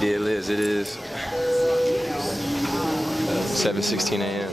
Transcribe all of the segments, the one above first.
deal is, it is 7.16 a.m.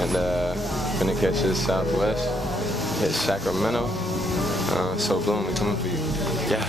And uh, gonna catch catches Southwest, it's Sacramento. Uh, so Bloom, coming for you. Yeah.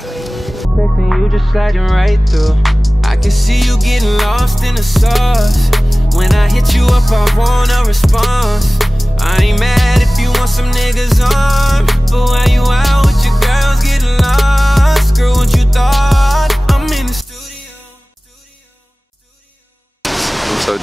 Texting you just sliding right through. I can see you getting lost in the sauce. When I hit you up, I want a response. I ain't mad if you want some niggas on, but you out with your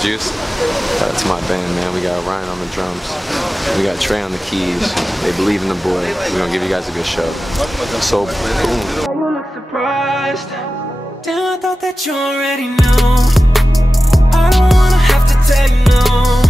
I'm so juiced. That's my band, man. We got Ryan on the drums. We got Trey on the keys. They believe in the boy. We're gonna give you guys a good show. So boom. You look surprised. Damn, I thought that you already knew. I don't wanna have to tell you no.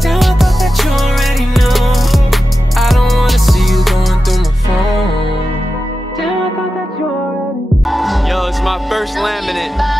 Damn, I thought that you already knew. I don't wanna see you going through my phone. Damn, I thought that you already Yo, it's my first laminate.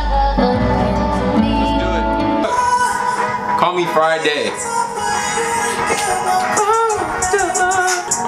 Me Friday.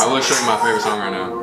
I will show you my favorite song right now.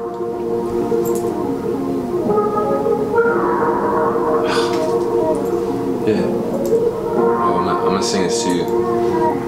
Yeah. Oh, I'm, gonna, sing this to you.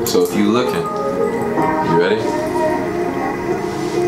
So if you looking, you ready?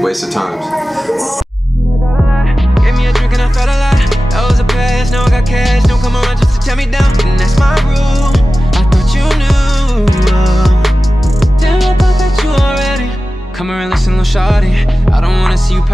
Waste of times. Gave me a drink and I felt. That was a now I got cash. Don't come around just to me down. And that's my rule.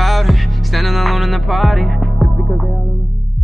Powder. Standing alone in the party. Just because they all around.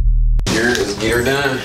Here is get her done.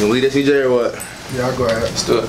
You lead us, CJ, or what? Yeah, I'll go ahead. Let's do it.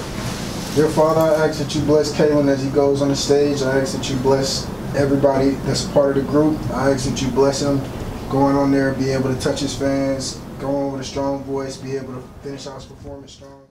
Dear Father, I ask that you bless Kalin as he goes on the stage. I ask that you bless everybody that's part of the group. I ask that you bless him going on there, be able to touch his fans, go on with a strong voice, be able to finish out his performance strong.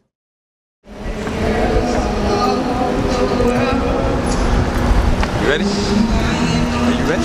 You ready? Are you ready?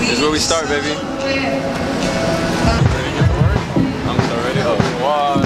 This is where we start, baby. I'm so ready. Oh, one.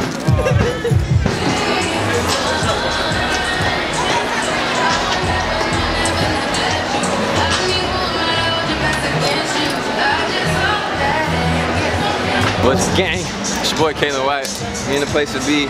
What's gang? It's your boy Kalin White. We in the place to be.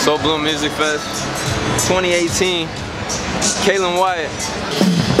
Sol Blume Music Fest 2018. Kalin White.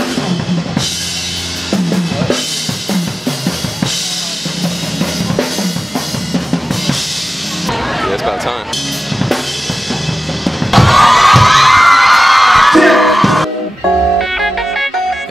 Time.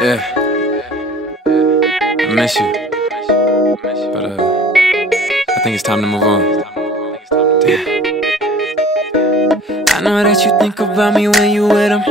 Yeah. I miss you. But uh, I think it's time to move on. Damn. I know that you think about me when you with him.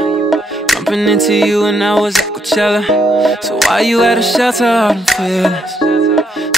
Bumping into you and I was at Coachella. So why you at a shelter?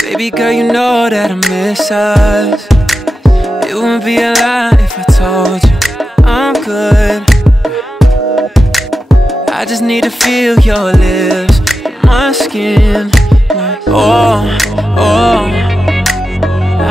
Baby girl, you know that I miss us. It wouldn't be a lie if I told you I'm good. I just need to feel your lips, my skin. Oh, oh.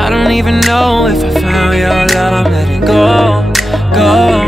I don't even know if I found your love. I'm letting go, go.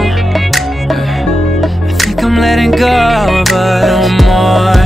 I think I'm letting go, but no more,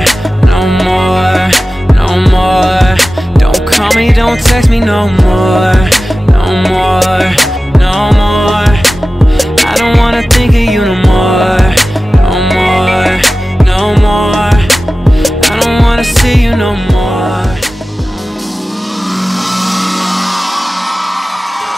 no more, no more. Don't call me, don't text me no more,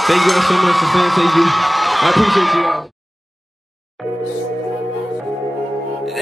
Thank you all so much for fans. Thank you. I appreciate you guys.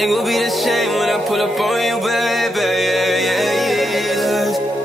It will be the same when I pull up on you, baby. Yeah, yeah, yeah.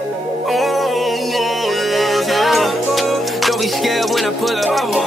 Oh, yeah, yeah. Don't be scared when I pull up.